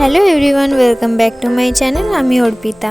Hello everyone welcome back to my channel আমি অর্পিতা।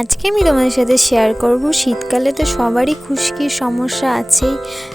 আজকে আমি তোমাদের সাথে শেয়ার করব, শীতকালে তো সবারই খুশকির সমস্যা আছেই,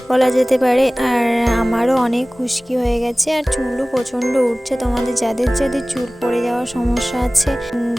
বলা যেতে পারে। আর আমারও অনেক খুশকি হয়ে গেছে, আর চুলও প্রচণ্ড উঠছে তোমাদের যাদের যাদের চুল পড়ে যাওয়ার সমস্যা আছে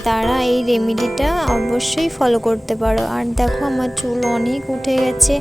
তারা এই রেমেডিটা অবশ্যই ফলো করতে পারো। আর দেখো, আমার চুল অনেক উঠে গেছে,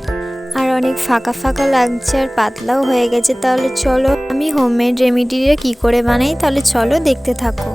আর অনেক ফাঁকা ফাঁকা লাগছে, আর পাতলাও হয়ে গেছে। তাহলে চলো, আমি হোমমেড রেমেডিটা কি করে বানাই? তাহলে চলো দেখতে থাকো।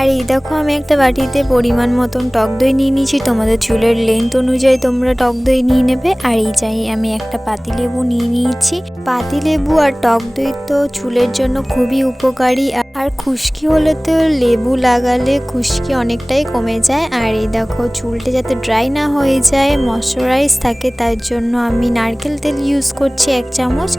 আর এই দেখো আমি একটা বাটিতে পরিমাণ মতন টক দই নিয়ে নিয়েছি। তোমাদের চুলের লেন্থ অনুযায়ী তোমরা টক দই নিয়ে নেবে। আর এই চাই, আমি একটা পাতিলেবু নিয়ে নিয়েছি। পাতিলেবু আর টক দই তো চুলের জন্য খুবই উপকারী। আর খুশকি হলে তো লেবু লাগালে খুশকি অনেকটাই কমে যায়। আর এই দেখো চুলটা যাতে ড্রাই না হয়ে যায় ময়শ্চারাইজ থাকে, তার জন্য আমি নারকেল তেল ইউজ করছি এক চামচ।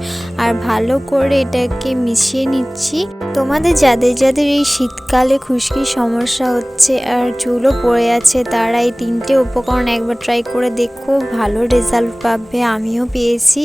আর ভালো করে এটাকে মিশিয়ে নিচ্ছি। তোমাদের যাদের যাদের এই শীতকালে খুশকির সমস্যা হচ্ছে আর চুলও পড়ে আছে, তারা এই তিনটে উপকরণ একবার ট্রাই করে দেখো, ভালো রেজাল্ট পাবে, আমিও পেয়েছি।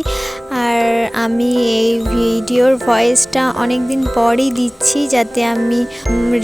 আর আমি এই ভিডিওর ভয়েসটা অনেক দিন পরই দিচ্ছি যাতে আমি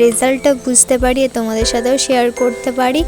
রেজাল্টটা বুঝতে পারি, তোমাদের সাথেও শেয়ার করতে পারি।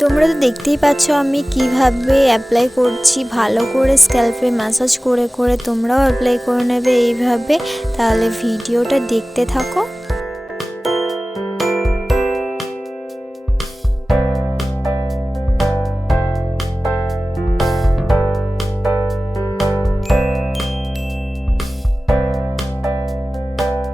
তোমরা তো দেখতেই পাচ্ছ আমি কীভাবে অ্যাপ্লাই করছি। ভালো করে স্ক্যাল্পে ম্যাসাজ করে করে তোমরাও অ্যাপ্লাই করে নেবে এইভাবে। তাহলে ভিডিওটা দেখতে থাকো।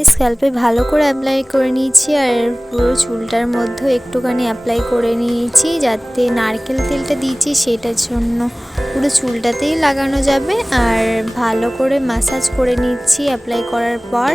আমি স্ক্যাল্পে ভালো করে অ্যাপ্লাই করে নিয়েছি আর পুরো চুলটার মধ্যে একটুখানি অ্যাপ্লাই করে নিয়েছি যাতে নারকেল তেলটা দিয়েছি সেটার জন্য পুরো চুলটাতেই লাগানো যাবে। আর ভালো করে মাসাজ করে নিচ্ছি অ্যাপ্লাই করার পর।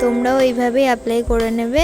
তোমরাও এইভাবেই অ্যাপ্লাই করে নেবে।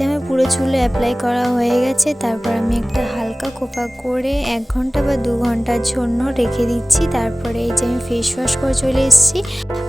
আমার পুরো চুলে অ্যাপ্লাই করা হয়ে গেছে তারপর আমি একটা কোপা করে এক ঘণ্টা বা দু ঘণ্টার জন্য রেখে দিচ্ছি। তারপরে এই যে আমি ফেস ওয়াশ করে চলে এসেছি।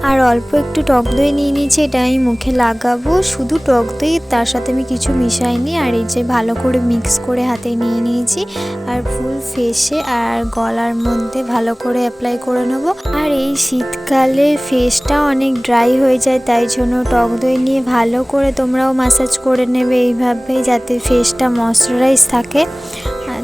আর অল্প একটু টক দই নিয়ে নিয়েছি, এটা আমি মুখে লাগাবো। শুধু টক দই, তার সাথে আমি কিছু মিশাইনি। আর এই যে ভালো করে মিক্স করে হাতে নিয়ে নিয়েছি। আর ফুল ফেসে আর গলার মধ্যে ভালো করে অ্যাপ্লাই করে নেব। আর এই শীতকালে ফেসটা অনেক ড্রাই হয়ে যায়, তাই জন্য টক দই নিয়ে ভালো করে তোমরাও ম্যাসাজ করে নেবে এইভাবে যাতে ফেসটা ময়শ্চারাইজ থাকে।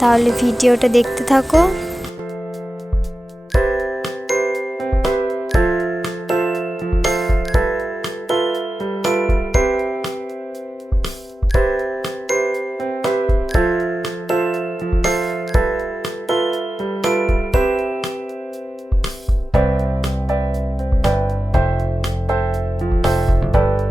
তাহলে ভিডিওটা দেখতে থাকো।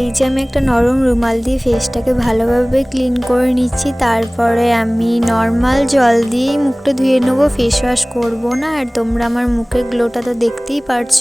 এই যে আমি একটা নরম রুমাল দিয়ে ফেসটাকে ভালোভাবে ক্লিন করে নিচ্ছি, তারপরে আমি নর্মাল জল দিয়েই মুখটা ধুয়ে নেব ফেস ওয়াশ করব না। আর তোমরা আমার মুখের গ্লোটা তো দেখতেই পারছ,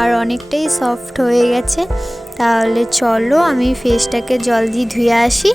আর অনেকটাই সফট হয়ে গেছে। তাহলে চলো আমি ফেসটাকে জল দিয়ে ধুয়ে আসি।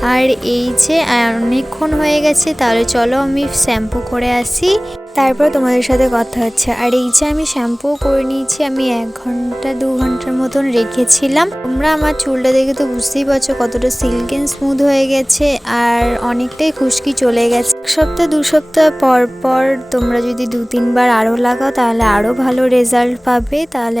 আর এই যে অনেকক্ষণ হয়ে গেছে, তাহলে চলো আমি শ্যাম্পু করে আসি। তারপর তোমাদের সাথে কথা হচ্ছে। আর এই যে আমি শ্যাম্পু করে নিয়েছি, আমি এক ঘণ্টা, দু ঘণ্টার মতন রেখেছিলাম। তোমরা আমার চুলটা দেখে তো বুঝতেই পারছ কতটা সিল্ক স্মুথ হয়ে গেছে আর অনেকটাই খুশকি চলে গেছে। এক সপ্তাহ, দু সপ্তাহ পর পর তোমরা যদি দু তিনবার আরও লাগাও, তাহলে আরও ভালো রেজাল্ট পাবে। তাহলে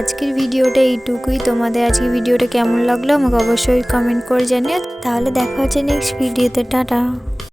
আজকের ভিডিওটা এইটুকুই। তোমাদের আজকের ভিডিওটা কেমন লাগল আমাকে অবশ্যই কমেন্ট করে জানিও। তাহলে দেখা হচ্ছে নেক্সট ভিডিওতে টাটা।